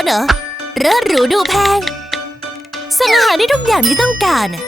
นเหรอเลิศหรูดูแพงสั่งอาหารได้ทุกอย่างที่ต้องการอะ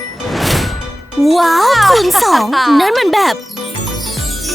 ว้าวคูณสองนั่นมันแบบ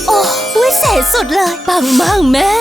โอ้วิเศษสุดเลย ปังมากแม่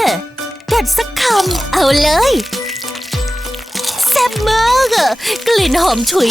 กัดสักคำเอาเลยแซ่บมากอะกลิ่นหอมฉุย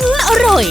อืมอร่อย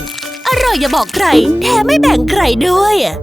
อร่อยอย่าบอกใคร แถมไม่แบ่งใครด้วยอะ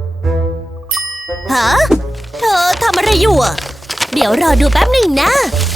ฮะ เธอทำอะไรอยู่อะเดี๋ยวรอดูแป๊บหนึ่งนะอ่า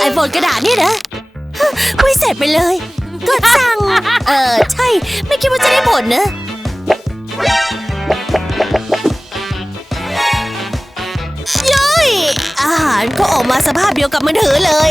ไอโฟนกระดาษนี่นะฮะวิเศษไปเลยกดสั่ง เออใช่ ไม่คิดว่าจะได้ผลนะ ย้อยอาหารก็ออกมาสภาพเดียวกับมือถือเลย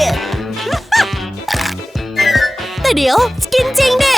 แต่เดี๋ยว กินจริงดิ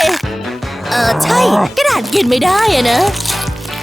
เออใช่ กระดาษกินไม่ได้อะนะ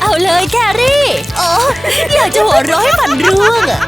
เอาเลยแครี่ โอ้อยากจะหัวเร้อยฟันร่วงอะ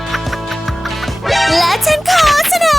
และฉันขอชนะ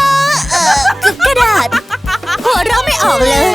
เออกระดาษ หัวเราะไม่ออกเลย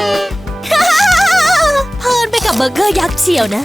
เพลินไปกับเบอร์เกอร์ยักษ์เชียวนะ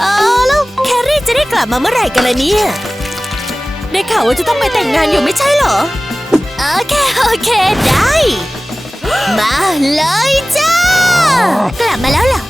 เออแล้วแครี่จะได้กลับมาเมื่อไหร่กันล่ะเนี่ยได้ข่าวว่าจะต้องไปแต่งงานอยู่ไม่ใช่เหรอ โอเค โอเค ได้ มาเลย กลับมาแล้วเหรอ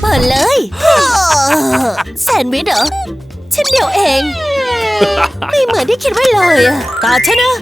เปิดเลยเออแซนด์วิชเหรอชิ้นเดียวเอง ไม่เหมือนที่คิดไว้เลยอะตาฉันนะ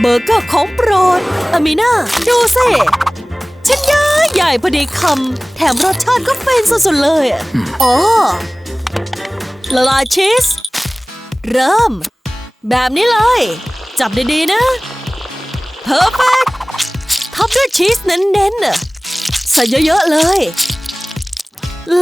เบอร์เกอร์ของโปรดอามีนาดูสิชิ้นใหญ่ใหญ่พอดีคำ แถมรสชาติก็เป็นสุดๆเลยอะอ๋อละลายชีส เริ่ม แบบนี้เลย จับดีๆนะเพอร์เฟก ท็อปด้วยชีสเน้นๆน่ะใส่เยอะๆเลย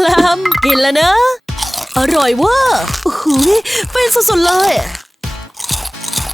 แลมกินแล้วนะ อร่อยเว่าโอ้โหเป็นสุดๆเลย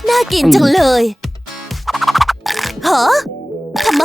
น่ากินจังเลยฮะทำไม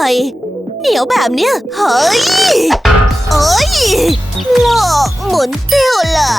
เหนียวแบบเนี้ย เฮ้ยเอ้ยหลอกหมุนเตี้ยวล่ะ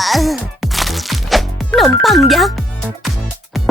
ขนมปังยักษ์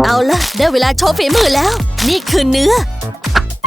เอาละได้เวลาโชว์ฝีมือแล้ว นี่คือเนื้อ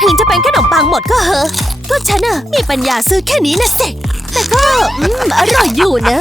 ถึงจะเป็นขนมปังหมดก็เหอะก็ฉันอะมีปัญญาซื้อแค่นี้นะสิแต่ก็อืมอร่อยอยู่นะ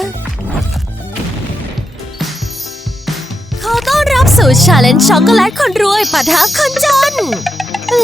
ขอต้อนรับสู่ชาเลนจ์ช็อกโกแลตคนรวยปะทะคนจน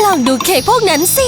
ลองดูเค้กพวกนั้นสิ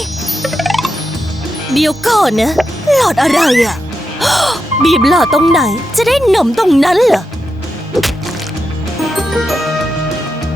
เดี๋ยวก่อนนะ หลอดอะไรอะบีบหลอดตรงไหนจะได้หนมตรงนั้นเหรอ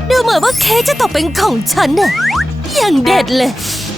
ดูเหมือนว่าเค้กจะตกเป็นของฉันน่ะ อย่างเด็ดเลย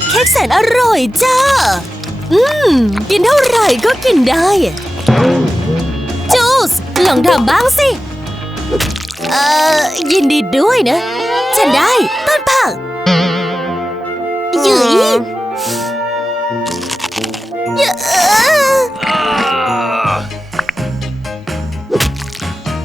เค้กแสนอร่อยจ้า อืม กินเท่าไหร่ก็กินได้อะจูสลองทำบ้างสิ เอ่อ ยินดีด้วยนะ ฉันได้ต้นผักหยุยเยอะ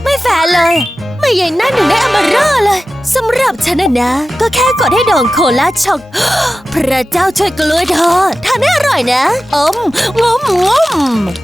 ไม่แฟร์เลย ไม่ใหญ่นั่นหนึ่งได้อมาร่าเลยสำหรับฉันน่ะนะ ก็แค่กดให้โดนโคลาช็อก พระเจ้าช่วยกล้วยทอดทานได้อร่อยนะ อมงมงม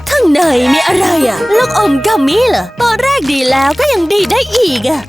ข้างในมีอะไรอะลูกอมกัมมี่เหรอ ตอนแรกดีแล้วก็ยังดีได้อีกอะ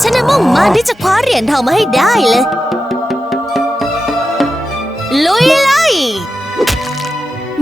ฉันน่ะมุ่งมั่นที่จะคว้าเหรียญทองมาให้ได้เลย ลุยเลย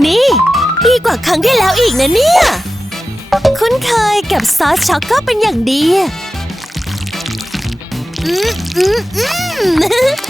นี่ดีกว่าครั้งที่แล้วอีกนะเนี่ย คุ้นเคยกับซอสช็อกโก็เป็นอย่างดี อืมอืมอืม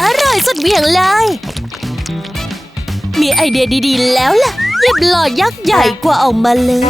อร่อยสุดเหวี่ยงเลย มีไอเดียดีๆแล้วล่ะหยิบหลอดยักษ์ใหญ่กว่าออกมาเลย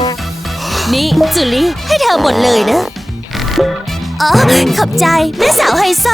นี่จุลี่ให้เธอหมดเลยนะ อ๋อ ขอบใจแม่สาวไฮโซ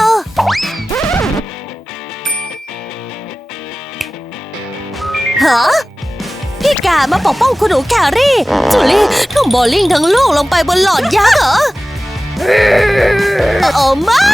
ฮะพี่กามาปกป้องคุณหนูแครี่ จูลี่ทุ่มโบลิ่งทั้งลูกลงไปบนหลอดยักษ์เหรอ โอ้ไม่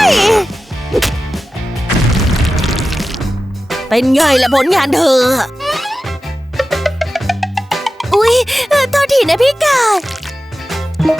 เป็นไงล่ะผลงานเธอ อุ๊ยเอ่อโทษทีนะพี่กาด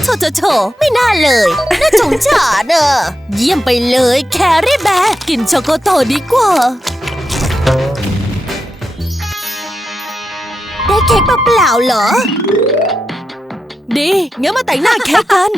โถโถโถไม่น่าเลยน่าสงสารเนอะเยี่ยมไปเลยแครี่แบร์กินช็อกโกโตดีกว่า ได้เค้กเปล่าๆเหรอดี งั้นมาแต่งหน้าเค้กกัน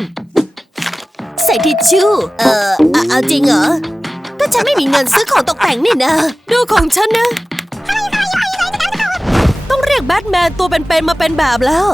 ใส่ทิชชู่ เอ่อเอาเอาจริงเหรอ ก็ฉันไม่มีเงินซื้อของตกแต่งนี่นะ ดูของฉันนะ ต้องเรียกแบทแมนตัวเป็นๆมาเป็นแบบแล้ว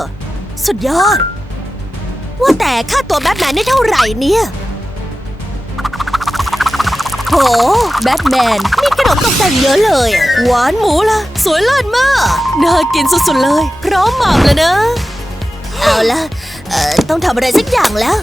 สุดยอด ว่าแต่ค่าตัวแบทแมนได้เท่าไหร่เนี่ย โห แบทแมน มีขนมตกแต่งเยอะเลยอะหวานหมูล่ะสวยเลิศมาก น่ากินสุดๆเลย พร้อมหม่ำเลยนะ เอาละเอ่อต้องทำอะไรสักอย่างแล้ว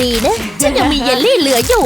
ดีนะฉันยังมีเยลลี่เหลืออยู่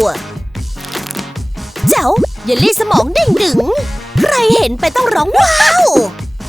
เจ้าเยลลี่สมองเด้งดึง ใครเห็นไปต้องร้องว้าว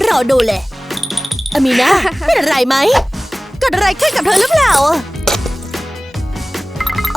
รอดูเลยอามีนาเป็นอะไรไหมเกิดอะไรขึ้นกับเธอหรือเปล่า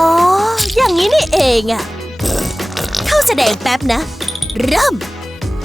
อ๋อ อย่างนี้นี่เองอะเข้าแสดงแป๊บนะ เริ่ม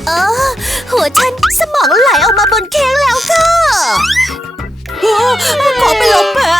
เออหัวฉันสมองไหลออกมาบนเค้กแล้วก็เออขอไปลบแป๊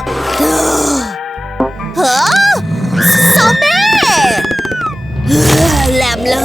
บเออเฮ้อซอมบี้เฮ้อแหลมเล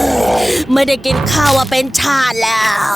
ย ไม่ได้กินข้าวมาเป็นชาติแล้ว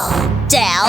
แจ๋ว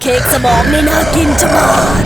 เค้กสมองนี่น่ากินจังเลย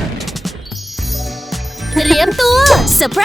เตรียมตัวเซอร์ไพร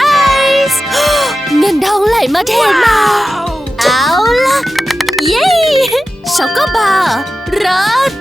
ส์เงินทองไหลมาเทมา เอาล่ะ เย้ช็อกโกบาร์รัด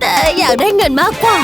แต่อยากได้เงินมากกว่า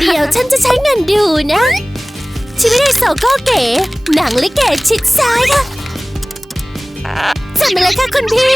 เดี๋ยวฉันจะใช้เงินดูนะ ชีวิตไอโซก็เก๋ หนังลิเกชิดซ้ายค่ะจัดไปเลยค่ะคุณพี่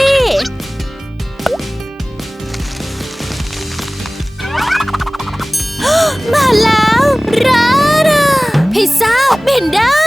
มาแล้วร้านอะพิซซ่าเป็นได้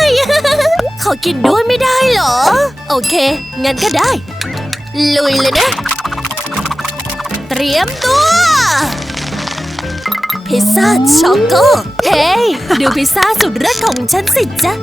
ขอกินด้วยไม่ได้เหรอ โอเค งั้นก็ได้ ลุยเลยนะ เตรียมตัว พิซซ่าช็อกโก เฮ้ย ดูพิซซ่าสุดเลิศของฉันสิจ๊ะ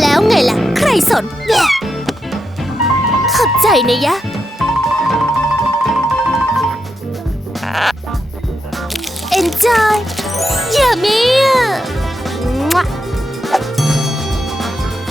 แล้วไงล่ะ ใครสนแย่ขอบใจนะยะ enjoy อย่ามีอะ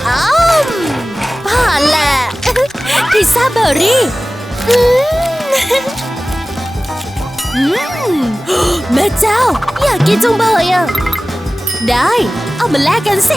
อ้าวผ่านแหละพิซซ่าเบอร์รี่อืมอืม แม่เจ้า อยากกินจุงเบยอะ ได้ เอามาแลกกันสิ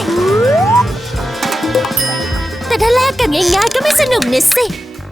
แต่ถ้าแลกกันง่ายๆก็ไม่สนุกนะสิ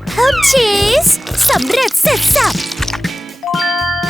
เพิ่มชีสสำเร็จเสร็จสับ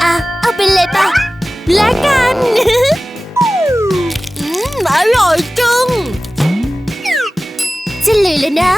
อะ เอาไปเลยปะแลกกันอืมอร่อยจังจะเลยเลยนะ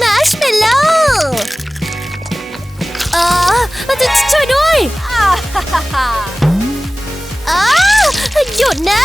มาร์ชเมลโล่ อ้าหยุดนะ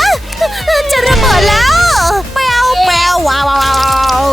จะระเบิดแล้วแปวแปวว้าวว้าวว้าว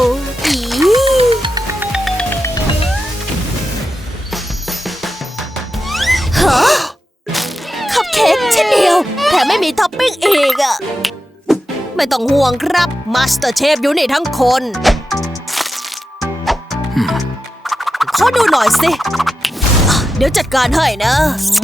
อีฮะคัพเค้กชิ้นเดียวแถมไม่มีท็อปปิ้งอีกอะไม่ต้องห่วงครับมาสเตอร์เชฟอยู่นี่ทั้งคนขอดูหน่อยสิอะเดี๋ยวจัดการให้นะ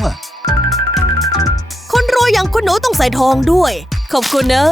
คน รวยอย่างคุณหนูต้องใส่ทองด้วย ขอบคุณนะ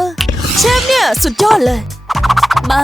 เชฟเนี่ย สุดยอดเลย มา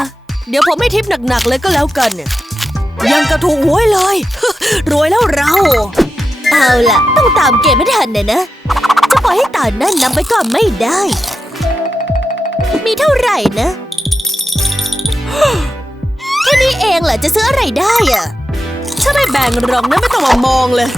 เดี๋ยวผมไม่ทิปหนักๆเลยก็แล้วกัน ยังกระถูกหวยเลย รวยแล้วเรา เอาล่ะ ต้องตามเกมไม่ทันเนี่ยนะ จะปล่อยให้ตานั่นนำไปก่อนไม่ได้ มีเท่าไหร่นะ แค่นี้เองเหรอจะซื้ออะไรได้อะถ้าไม่แบ่งหรอกนะไม่ต้องมามองเลย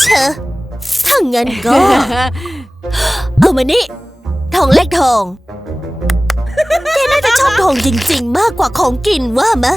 เชอะ งั้นก็ เอามานี่ทองเล็กทอง แกน่าจะชอบทองจริง ๆ มากกว่าของกินว่ามะ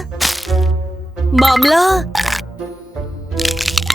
มอมล่ะ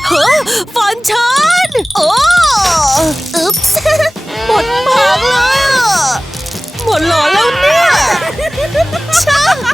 เฮ้อฟันฉันโอ้อึ๊บส์หมดปากเลยอะหมดหลอดแล้วเนี่ยช่างพิง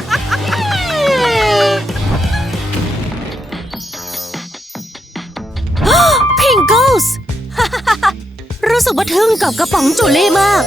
สึกว่าทึ่งกับกระป๋องจูเล่มาก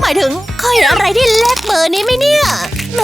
หมายถึงเคยเห็นอะไรที่เล็กเบอร์นี้ไหมเนี่ย แหม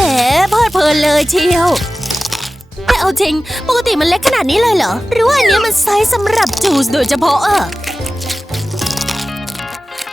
เพลิดเพลินเลยเชียวแต่เอาจริง ปกติมันเล็กขนาดนี้เลยเหรอ หรือว่าอันนี้มันไซส์สำหรับจูสโดยเฉพาะอะ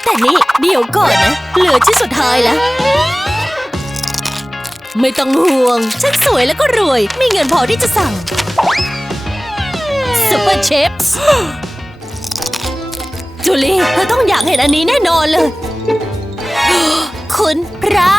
แต่นี่เดี๋ยวก่อนนะ เหลือชิ้นสุดท้ายแล้ว ไม่ต้องห่วง ฉันสวยแล้วก็รวย มีเงินพอที่จะสั่งซูเปอร์เชฟส์ จูลี่เธอต้องอยากเห็นอันนี้แน่นอนเลย คุณพระ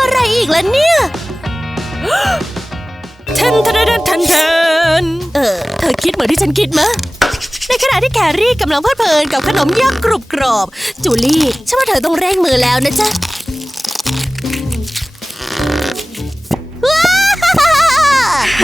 อะไรอีกล่ะเนี่ยเทนเทนเทนเทนเทนเออ เธอคิดเหมือนที่ฉันคิดมะ ในขณะที่แครี่กำลังเพลิดเพลินกับขนมยักษ์กรุบกรอบ จูลี่ฉันว่าเธอต้องเร่งมือแล้วนะจ๊ะ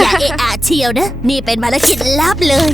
อย่าเอะอะเชียวนะ นี่เป็นภารกิจลับเลย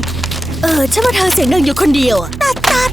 เออฉันว่าเธอเสียงดังอยู่คนเดียว ตัดตัด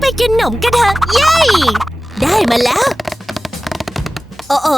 ไปกินขนมกันเถอะเย้ ได้มาแล้ว โอ้โอ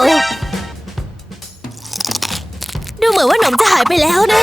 ดูเหมือนว่าหนมจะหายไปแล้วนะ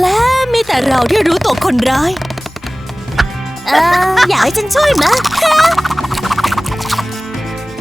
และมีแต่เราที่รู้ตัวคนร้าย เอออยากให้ฉันช่วยมะฮะ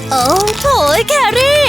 โอ้โถยแครี่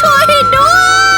ช่วยด้วย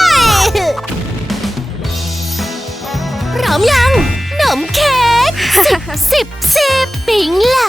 อมยังหนมเค้กสิบสิบสิบปิงล่ะ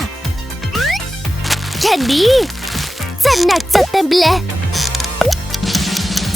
แค่นี้จัดหนักจัดเต็มไปเลย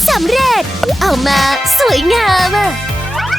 สำเร็จ เอามาสวยงามอะ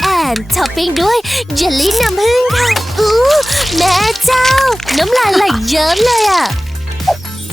แอนท็อปปิ้งด้วยเยลลี่น้ำผึ้งค่ะ อู้แม่เจ้า น้ำลายไหลเยิ้มเลยอะ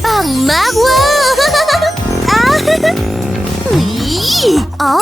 ปังมากเว้ยอ๋อ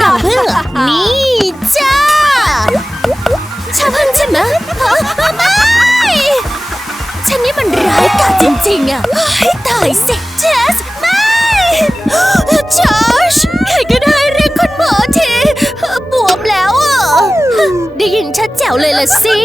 ราเพิ่งเหรอนี่จ้าชาเพิ่งใช่ไหมฮะไม่ ฉันนี่มันร้ายกาจจริงๆอะให้ตายสิเจสไม่จอชใครก็ได้เรียกคุณหมอทีบวมแล้วอะได้ยินชัดแจ๋วเลยละสิ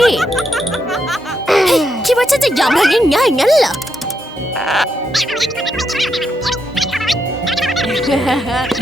เฮ้ยคิดว่าฉันจะยอมเธอง่ายๆงั้นเหรอ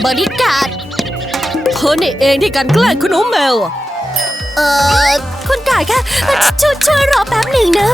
บอดี้การ์ดเธ อนี่เองที่กันแกล้งคุณหนูแมวอะเอ่อคุณกายคะช่วยช่วยรอแป๊บหนึ่งนะ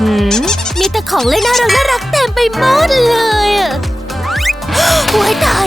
หืมมีแต่ของเล่นน่ารักน่ารักเต็มไปหมดเลยอะโอ้ยตาย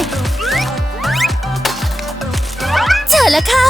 เจอแล้วค่ะ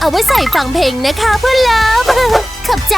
เอาไว้ใส่ฟังเพลงนะคะเพื่อนเลิฟขอบใจ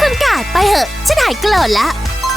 คุณกาดไปเหอะ ฉันหายโกรธละ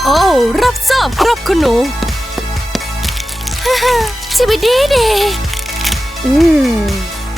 โอ้รับทราบครับคุณหนูชีวิตดีดี อืม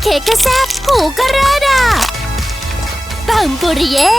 เค้กก็แซ่บหูก็เลิศอะปังปุริเย่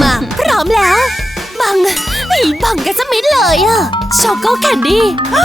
มาพร้อมแล้ว บังไอ้บังกันสมิธเลยอะช็อกโกแคนดี้อ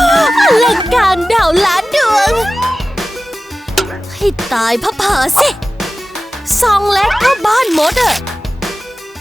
ลังการดาวล้านดวง ให้ตายพะผาสิซองเล็กเท่าบ้านมดอะ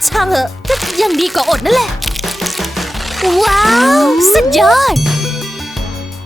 ช่างเหอะก็ยังดีกว่าอดนั่นแหละ ว้าว สุดยอด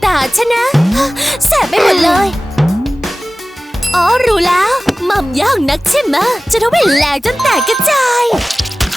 ตาฉันนะ แสบไปหมดเลย อ๋อ รู้แล้วหม่ำย่างนักใช่ไหมจะทำให้แหลกจนแตกกระจาย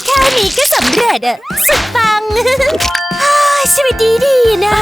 แค่นี้ก็สำเร็จอะสุดปังชีวิตดีดีๆนะ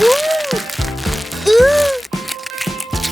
อือ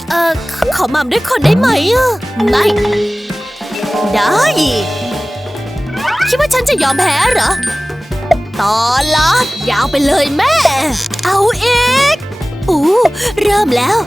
เอ่อขอหม่ำด้วยคนได้ไหมอะไม่ ได้ คิดว่าฉันจะยอมแพ้เหรอ ตอนละยาวไปเลยแม่ เอาอีกอู้เริ่มแล้ว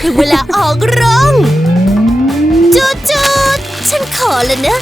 ถึงเวลาออกร้องจุดจุดฉันขอแล้วนะ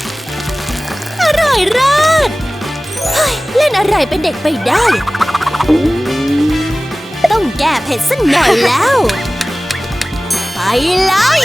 อร่อยเลิศเฮ้ยเล่นอะไรเป็นเด็กไปได้ ต้องแก้เผ็ดสักหน่อยแล้ว ไปเลย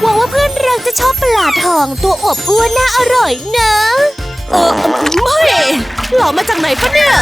หวังว่าเพื่อนเราจะชอบปลาทองตัวอบอ้วนน่าอร่อยนะ เออไม่ หลอกมาจากไหนปะเนี่ย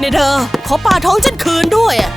นี่เธอขอปลาท้องฉันคืนด้วยอะ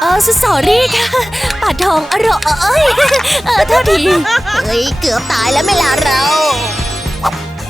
เออสอรี่ค่ะปลาทองอร่อยเอ้ยเออโทษทีเฮ้ยเกือบตายแล้วไม่ล่ะเรา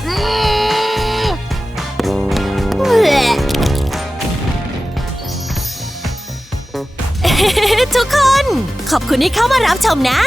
อืมแหละทุกคน ขอบคุณที่เข้ามารับชมนะ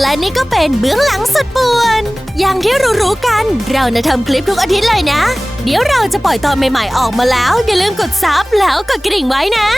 และนี่ก็เป็นเบื้องหลังสุดป่วน อย่างที่รู้ๆกัน เรานะทำคลิปทุกอาทิตย์เลยนะ เดี๋ยวเราจะปล่อยตอนใหม่ๆออกมาแล้ว อย่าลืมกดซับแล้วกดกระดิ่งไว้นะ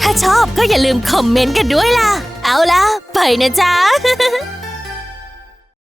ถ้าชอบก็อย่าลืมคอมเมนต์กันด้วยล่ะ เอาล่ะ ไปนะจ๊ะ